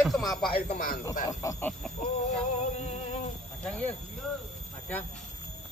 ae temapake temanten. Padang ya. Padang.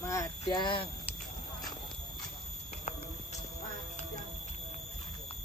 Madang. Madang.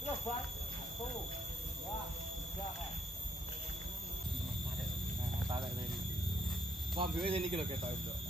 Loh, Pak. Oh. Wah, enggak. Pak, ini. Pak, ini lho ketok, Pak.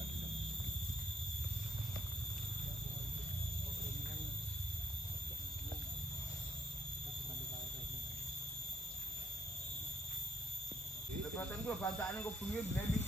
perasaan gue bacaan gue punya bilang di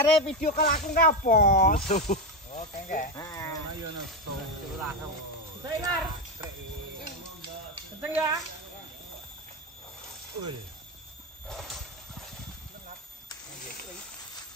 yo. Pacare video call aku? Oh, kengke. Heeh. Ayo. Dengar. Ya?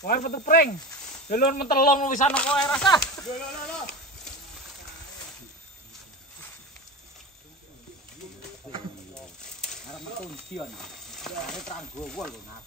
Wah, metu pring. Delon mentelong wisan kok ae rasa. Arep metu ndion. Are tranggowo lho, Mas.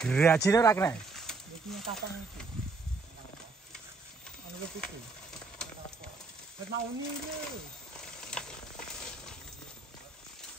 Gerajine ora kene. Iki kapan iki? Ana kok iki. Ana kok iki. Wis mau ngene.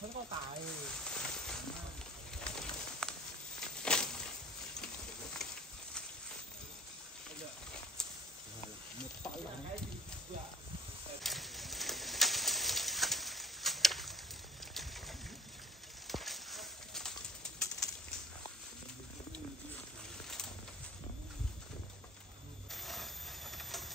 Kok kok tae.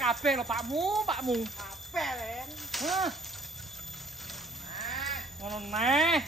Kabeh lho Pakmu, Pakmu. apa len? Hah. Ngono neh.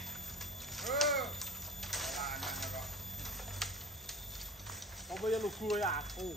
Apa ya lugu ya aku.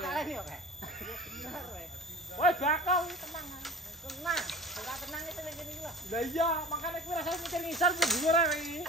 Yo. Bener. Woi bakal. Tenang. Tenang. Ora tenang itu lagi iki lho. Lah iya, makane kuwi rasane mikir ngisor kuwi dhuwur ae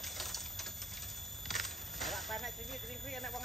Ora panek cilik-cilik enek wong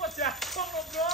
mau jatuh Bro.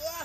Wah.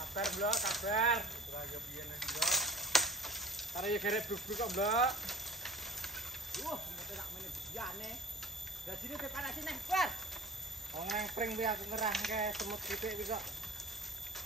Kabar, Bro, kabar. Ora piye nek, Bro. Kare ya kok. jadi udah panas ini keluar mau ngempring biar aku ngerah kayak semut gede juga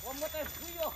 omot es buyo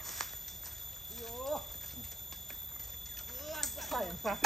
buyo keluar keluar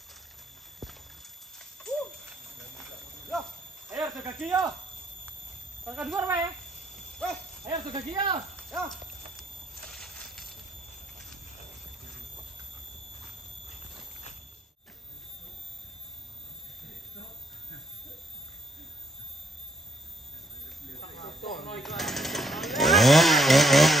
Yeah, yeah, yeah.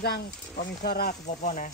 panjang pemisara kepopon ya.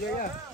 Yeah, yeah.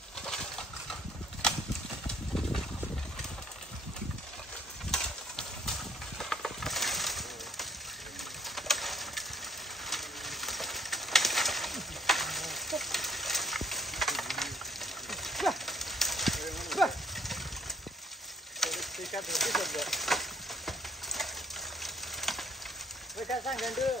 Sanggan nduk.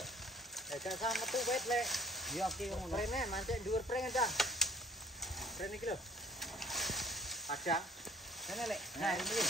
Eh gak sah metu wet lek. Ya ki ngono. Prene mancik dhuwur preng ta. Prene iki lho. Padang. Kene lek. Nah ini.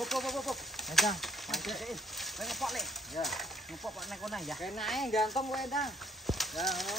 Hop hop hop hop. Nah, mancik iki. Ngepok lek. Ya. Ngepok kok nek kono ya. Kene ae gantung kowe ta. Ya ngono.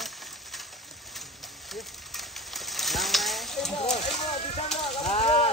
Wis. Nang ae. Ah.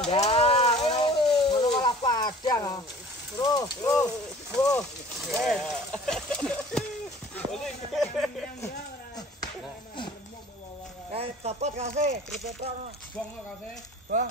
Ngono malah padang. ah. Bro, bro, bro. Eh. Eh, dapat kasih, Bong lo kasih. Bang.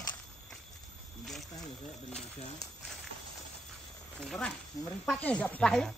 Ya.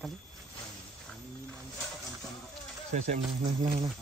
Saya saya nang nang. nang.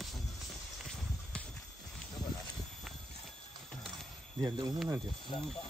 Dia umum nanti.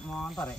Montor ya.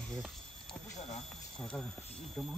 Udah mau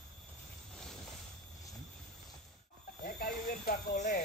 Eh kayu wit bakole.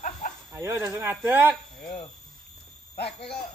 Ayo langsung ngadeg. Ayo. Tak kowe kok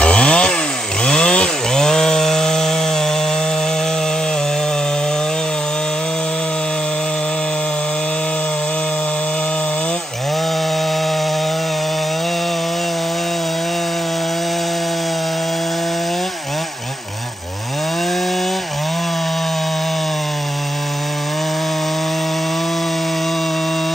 Ah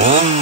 Oh.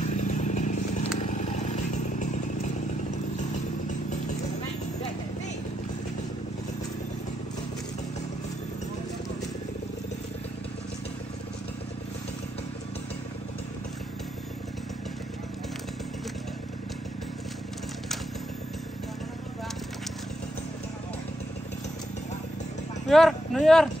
Biar, biar.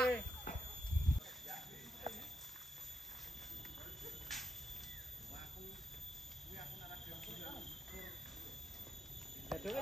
Jadinya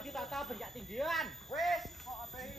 kita tahu banyak tinggian. Wes, kok ape. ini?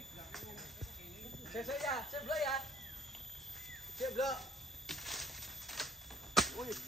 Cek saja, cek ya. Cek belok. Wih.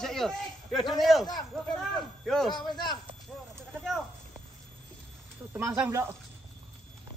Sik yo. Yo jone yo. Yo. Yo. Temangsang, Blok.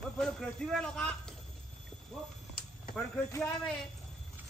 Baru wae lo, Kak. Baru ae wae.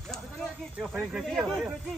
Ya, betul lagi. Yo baru gaji yo. Baru gaji.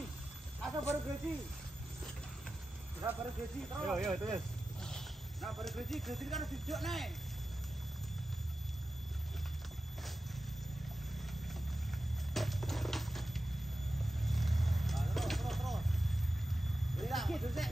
Nah, baru gaji. Yo yo terus. Nah, baru kan harus dijuk nih.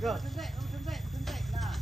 Rồi. Đứng dậy, đứng dậy, đứng dậy là.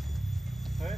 Đấy.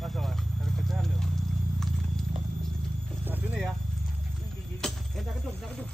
Bắt rồi. Cái cái chân được. À, thứ này à? Em ra cái chuồng, ra cái chuồng.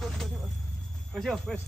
Bên bên bên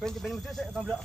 bên bên một chiếc sẽ làm lượng.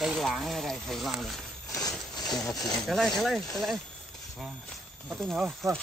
cây lạng này đây thầy vàng này cái này cái này cái này bắt tôi nào thôi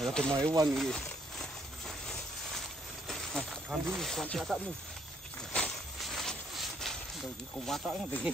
rồi tôi mấy quần gì ăn đi con chả tạm đi đâu chỉ cùng quá tỏi là gì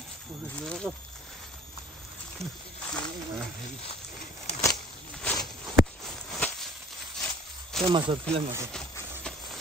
Saya masuk film masuk.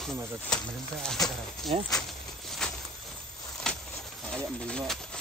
Ini masuk. Eh? Ayo ambil dua. Meripat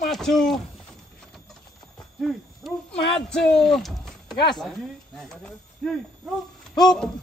Maju. Maju. Gas. Hup.